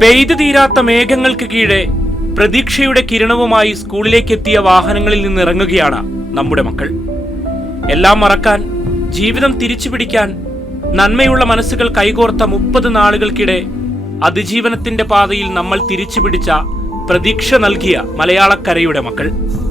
പെയ്തു തീരാത്ത മേഘങ്ങൾക്ക് കീഴെ പ്രതീക്ഷയുടെ കിരണവുമായി സ്കൂളിലേക്ക് എത്തിയ വാഹനങ്ങളിൽ നിന്ന് ഇറങ്ങുകയാണ് നമ്മുടെ മക്കൾ. എല്ലാം മറക്കാൻ ജീവിതം തിരിച്ചു പിടിക്കാൻ നന്മയുള്ള മനസ്സുകൾ കൈകോർത്ത മുപ്പത് നാളുകൾക്കിടെ അതിജീവനത്തിന്റെ പാതയിൽ നമ്മൾ തിരിച്ചു പിടിച്ച പ്രതീക്ഷ നൽകിയ മലയാളക്കരയുടെ മക്കൾ.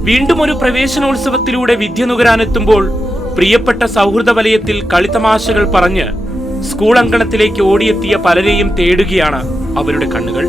വീണ്ടും ഒരു പ്രവേശനോത്സവത്തിലൂടെ വിദ്യ നുകരാനെത്തുമ്പോൾ പ്രിയപ്പെട്ട സൗഹൃദ വലയത്തിൽ കളിത്തമാശകൾ പറഞ്ഞ് സ്കൂൾ അങ്കണത്തിലേക്ക് ഓടിയെത്തിയ പലരെയും തേടുകയാണ് അവരുടെ കണ്ണുകൾ.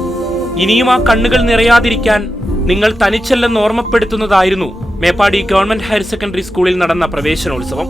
ഇനിയും ആ കണ്ണുകൾ നിറയാതിരിക്കാൻ നിങ്ങൾ തനിച്ചല്ലെന്ന് ഓർമ്മപ്പെടുത്തുന്നതായിരുന്നു മേപ്പാടി ഗവൺമെന്റ് ഹയർ സെക്കൻഡറി സ്കൂളിൽ നടന്ന പ്രവേശനോത്സവം.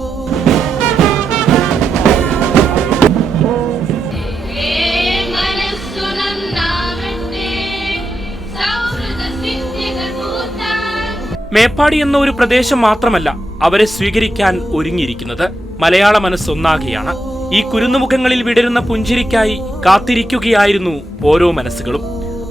മേപ്പാടി എന്ന ഒരു പ്രദേശം മാത്രമല്ല അവരെ സ്വീകരിക്കാൻ ഒരുങ്ങിയിരിക്കുന്നത്. മലയാള മനസ്സൊന്നാകെയാണ് ഈ കുരുന്നുമുഖങ്ങളിൽ വിടരുന്ന പുഞ്ചിരിക്കായി കാത്തിരിക്കുകയായിരുന്നു ഓരോ മനസ്സുകളും.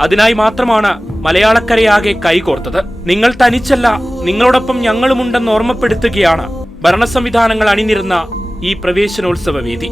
അതിനായി മാത്രമാണ് മലയാളക്കരയാകെ കൈകോർത്തത് നിങ്ങൾ തനിച്ചല്ല നിങ്ങളോടൊപ്പം ഞങ്ങളുമുണ്ടെന്ന് ഓർമ്മപ്പെടുത്തുകയാണ് ഭരണസംവിധാനങ്ങൾ അണിനിരുന്ന ഈ പ്രവേശനോത്സവ വേദി.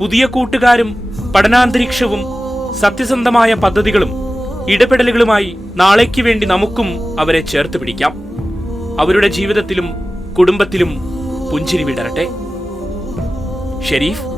പുതിയ കൂട്ടുകാരും പഠനാന്തരീക്ഷവും സത്യസന്ധമായ പദ്ധതികളും ഇടപെടലുകളുമായി നാളേക്ക് വേണ്ടി നമുക്കും അവരെ ചേർത്ത് പിടിക്കാം. അവരുടെ ജീവിതത്തിലും കുടുംബത്തിലും പുഞ്ചിരി വിടരട്ടെ. ഷെരീഫ്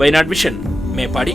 വയനാട് വിഷൻ മേപ്പാടി